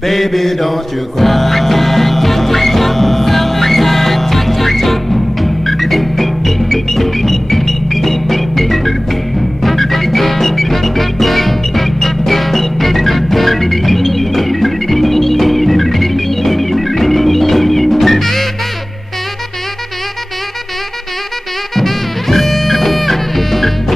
Baby, don't you cry.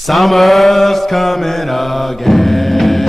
Summer's coming again.